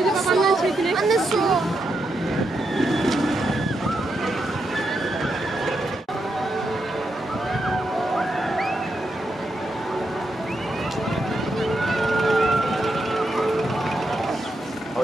Bir de babandan çekilek. Anne su.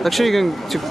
Actually, you can to. Go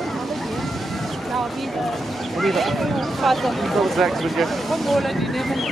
back to the.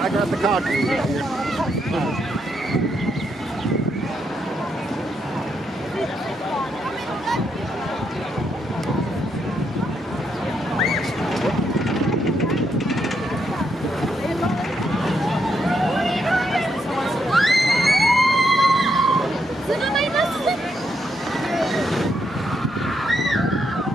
I got the card.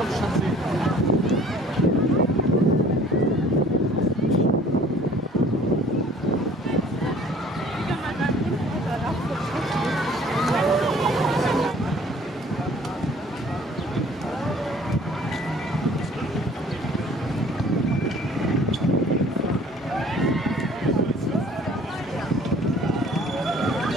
Komm, Schatzi.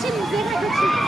是你给我买的吃